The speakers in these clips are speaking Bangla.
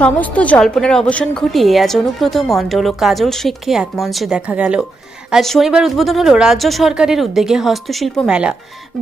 সমস্ত জল্পনার অবসান ঘটিয়ে আজ অনুব্রত মণ্ডল ও কাজল শেখকে এক মঞ্চে দেখা গেল। আজ শনিবার উদ্বোধন হলো রাজ্য সরকারের উদ্যোগে হস্তশিল্প মেলা।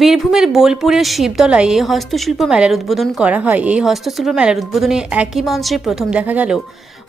বীরভূমের বোলপুরের শিবতলায় এই হস্তশিল্প মেলার উদ্বোধন করা হয়। এই হস্তশিল্প মেলার উদ্বোধনে একই মঞ্চে প্রথম দেখা গেল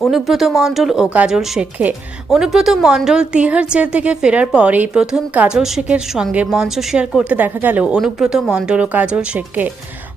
অনুব্রত মণ্ডল ও কাজল শেখকে। অনুব্রত মণ্ডল তিহার জেল থেকে ফেরার পর এই প্রথম কাজল শেখের সঙ্গে মঞ্চ শেয়ার করতে দেখা গেল অনুব্রত মণ্ডল ও কাজল শেখকে।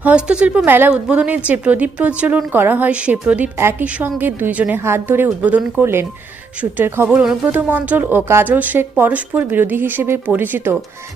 হস্তশিল্প মেলা উদ্বোধনের যে প্রদীপ প্রজ্বলন করা হয়, সেই প্রদীপ একই সঙ্গে দুইজনে হাত ধরে উদ্বোধন করলেন। সূত্রের খবর, অনুব্রত মণ্ডল ও কাজল শেখ পরস্পর বিরোধী হিসেবে পরিচিত।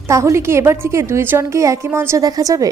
তাহলে কি এবার থেকে দুইজনকেই একই মঞ্চে দেখা যাবে?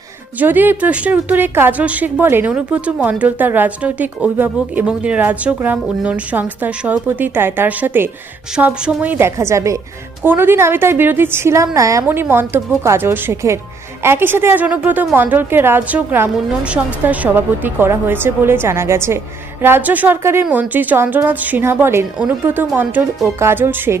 যদিও এই প্রশ্নের উত্তরে কাজল শেখ বলেন, অনুব্রত মণ্ডল তার রাজনৈতিক অভিভাবক এবং তিনি রাজ্য গ্রাম উন্নয়ন সংস্থার সভাপতি, তাই তার সাথে সবসময়ই দেখা যাবে। কোনোদিন আমি তার বিরোধী ছিলাম না, এমনই মন্তব্য কাজল শেখের। একই সাথে আজ অনুব্রত মণ্ডলকে রাজ্য গ্রাম উন্নয়ন সংস্থার সভাপতি করা হয়েছে বলে জানা গেছে। রাজ্য সরকারের মন্ত্রী চন্দ্রনাথ সিনহা বলেন, অনুব্রত মণ্ডল ও কাজল শেখ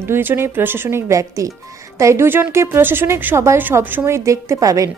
দুইজনেই প্রশাসনিক ব্যক্তি। তাই দুজনকে প্রশাসনিক সভায় সবসময় দেখতে পাবেন।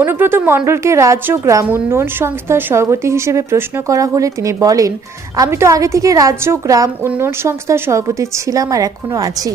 অনুব্রত মণ্ডলকে রাজ্য গ্রাম উন্নয়ন সংস্থার সভাপতি হিসেবে প্রশ্ন করা হলে তিনি বলেন আমি তো আগে থেকে রাজ্য গ্রাম উন্নয়ন সংস্থার সভাপতি ছিলাম আর এখনও আছি।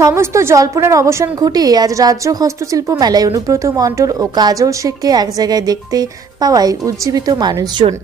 সমস্ত জল্পনার অবসান ঘটিয়ে আজ রাজ্য হস্তশিল্প মেলায় অনুব্রত মণ্ডল ও কাজল শেখকে এক জায়গায় দেখতে পাওয়ায় উজ্জীবিত মানুষজন।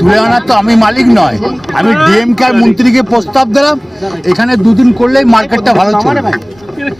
তুলে আনার তো আমি মালিক নয়। আমি ডিএমকে আর মন্ত্রীকে প্রস্তাব দিলাম। এখানে দুদিন করলেই মার্কেটটা ভালো চলবে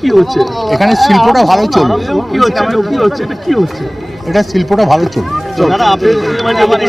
কি হচ্ছে? এখানে শিল্পটা ভালো চলবে কি হচ্ছে? এটা কি হচ্ছে? এটা কি হচ্ছে? এটা শিল্পটা ভালো চলবে মানে আমার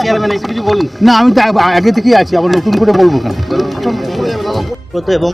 চেয়ারম্যান কিছু বলুন। না আমি আগে- আগে থেকেই আছি আবার নতুন করে বলব কেন?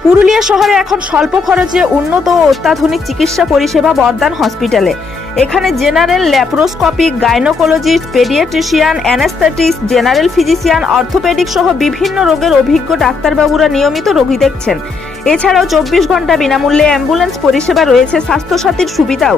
পুরুলিয়া শহরে এখন স্বল্প খরচে উন্নত ও অত্যাধুনিক চিকিৎসা পরিষেবা বর্ধমান হসপিটালে। এখানে general laparoscopic gynaecologist paediatrician anaesthetist general physician orthopaedic সহ বিভিন্ন রোগের অভিজ্ঞ ডাক্তারবাবুরা নিয়মিত রোগী দেখছেন। এছাড়াও চব্বিশ ঘণ্টা বিনামূল্যে অ্যাম্বুলেন্স পরিষেবা রয়েছে স্বাস্থ্যসাথীর সুবিধাও।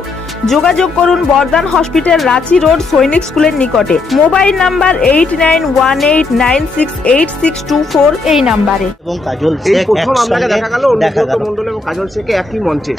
যোগাযোগ করুন বর্ধমান হসপিটাল রাঁচি রোড সৈনিক স্কুলের নিকটে। Mobile number eight nine one eight nine six eight six two four এই নাম্বারে। এবং কাজল শেখ একসঙ্গে দেখা গেল। অনুব্রত মণ্ডল এবং কাজল শেখকে একই মঞ্চে।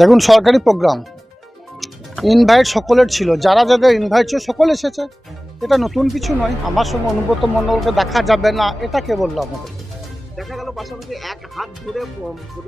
দেখুন সরকারি প্রোগ্রাম। ইনভাইট সকলের ছিল যারা যাদের ইনভাইট ছিল সকলে এসেছে। এটা নতুন কিছু নয় আমার সঙ্গে অনুব্রত মণ্ডলকে দেখা যাবে না এটা কে বলল আমাদের। দেখা গেল পাশাপাশি এক হাত ধরে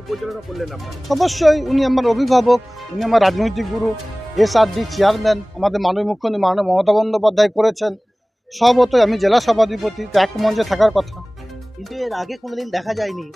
পরিচালনা করলেন আপনারা। অবশ্যই উনি আমার অভিভাবক উনি আমার রাজনৈতিক গুরু এসআরডি চেয়ারম্যান আমাদের মাননীয় মুখ্যমন্ত্রী মাননীয় মমতা বন্দ্যোপাধ্যায় করেছেন। সবতই আমি জেলা সভাধিপতি তো এক মঞ্চে থাকার কথা। কিন্তু এর আগে কোনোদিন দেখা যায়নি।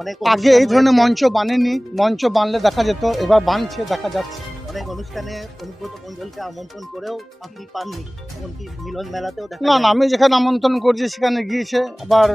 অনেক আগে এই ধরনের মঞ্চ বানেনি মঞ্চ বানলে দেখা যেত এবার বানছে দেখা যাচ্ছে। অনেক অনুষ্ঠানে অনুব্রত মণ্ডলকে আমন্ত্রণ করেও আপনি পাননি এমনকি মিলন মেলাতেও না না আমি যেখানে আমন্ত্রণ করছি সেখানে গিয়েছে আবার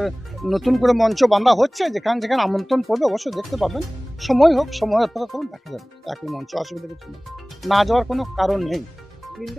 নতুন করে মঞ্চ বাঁধা হচ্ছে যেখানে যেখানে আমন্ত্রণ পড়বে অবশ্যই দেখতে পাবেন। সময় হোক সময় হতে তখন দেখা যাবে। একই মঞ্চ অসুবিধা কিছু নেই। না যাওয়ার কোনো কারণ নেই।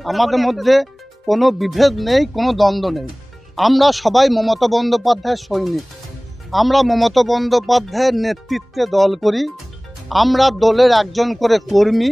আমাদের মধ্যে কোনো বিভেদ নেই কোনো দ্বন্দ্ব নেই। আমরা সবাই মমতা বন্দ্যোপাধ্যায়ের সৈনিক। আমরা মমতা বন্দ্যোপাধ্যায়ের নেতৃত্বে দল করি। আমরা দলের একজন করে কর্মী।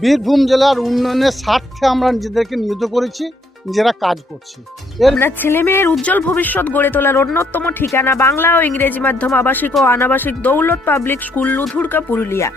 বীরভূম জেলার উন্নয়নের স্বার্থে আমরা নিজেদেরকে নিয়োজিত করেছি, নিজেরা কাজ করছি। আমরা ছেলে মেয়ের উজ্জ্বল ভবিষ্যৎ গড়ে তোলার অন্যতম ঠিকানা বাংলা ও ইংরেজি মাধ্যম আবাসিক ও অনাবাসিক দৌলত পাবলিক স্কুল লুধুরকা পুরুলিয়া।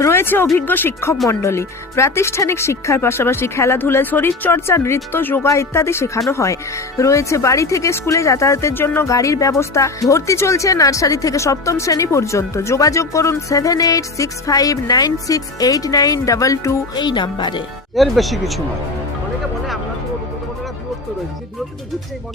রয়েছে অভিজ্ঞ শিক্ষক মণ্ডলী। প্রাতিষ্ঠানিক শিক্ষার পাশাপাশি খেলাধুলা শরীরচর্চা নৃত্য যোগা ইত্যাদি শেখানো হয়। রয়েছে বাড়ি থেকে স্কুলে যাতায়াতের জন্য গাড়ির ব্যবস্থা। ভর্তি চলছে নার্সারি থেকে সপ্তম শ্রেণি পর্যন্ত। যোগাযোগ করুন seven eight six five nine six eight nine double two এই নাম্বারে। এর বেশি কিছু নয়।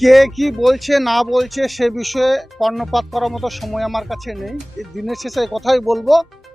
কে কি বলছে না বলছে সে বিষয়ে কর্ণপাত করার মতো সময় আমার কাছে নেই। দিনের শেষে কথাই বলব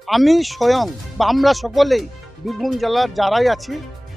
আমি স্বয়ং বা আমরা সকলেই বীরভূম জেলার যারাই আছি,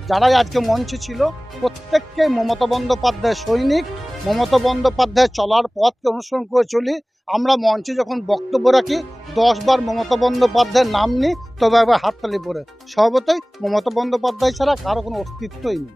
যারাই আজকে মঞ্চে ছিল, প্রত্যেককে মমতা বন্দ্যোপাধ্যায় সৈনিক, মমতা বন্দ্যোপাধ্যায় চলার পথকে অনুসরণ করে চলি। আমরা মঞ্চে যখন বক্তব্য রাখি দশবার মমতা বন্দ্যোপাধ্যায়ের নাম নিই, তবে একবার হাততালি পরে। স্বভাবতই মমতা বন্দ্যোপাধ্যায় ছাড়া কারও কোনো অস্তিত্বই নেই।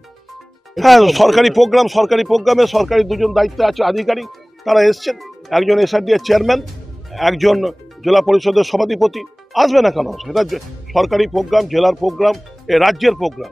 হ্যাঁ সরকারি প্রোগ্রাম, সরকারি প্রোগ্রামে সরকারি দুজন দায়িত্ব আছে আধিকারিক, তারা এসছেন। একজন এসআরডি চেয়ারম্যান, একজন জেলা পরিষদের সভাধিপতি আসবে না কেন? সেটা যে- সরকারি প্রোগ্রাম জেলার প্রোগ্রাম এ রাজ্যের প্রোগ্রাম।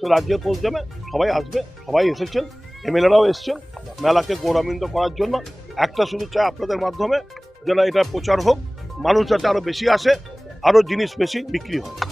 তো রাজ্যের প্রোগ্রামে সবাই আসবে সবাই এসেছেন এমএলএরাও এসছেন। মেলাকে গৌরবান্বিত করার জন্য একটা শুধু চাই আপনাদের মাধ্যমে যেন এটা প্রচার হোক মানুষ যাতে আরও বেশি আসে আরও জিনিস বেশি বিক্রি হয়।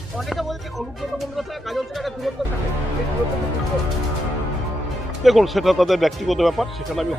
দেখুন সেটা তাদের ব্যক্তিগত ব্যাপার সেখানে আমি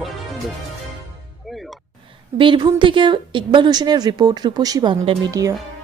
বীরভূম থেকে ইকবাল হোসেনের রিপোর্ট রূপসী বাংলা মিডিয়া।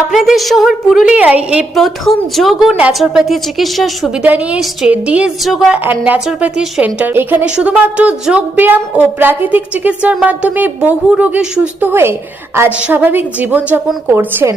আপনাদের শহর পুরুলিয়ায় এই প্রথম যোগ ও ন্যাচুরোপ্যাথি চিকিৎসার সুবিধা নিয়ে এসছে DS yoga and naturopathy centre এখানে শুধুমাত্র যোগ ব্যায়াম ও প্রাকৃতিক চিকিৎসার মাধ্যমে বহু রোগে সুস্থ হয়ে আজ স্বাভাবিক জীবনযাপন করছেন।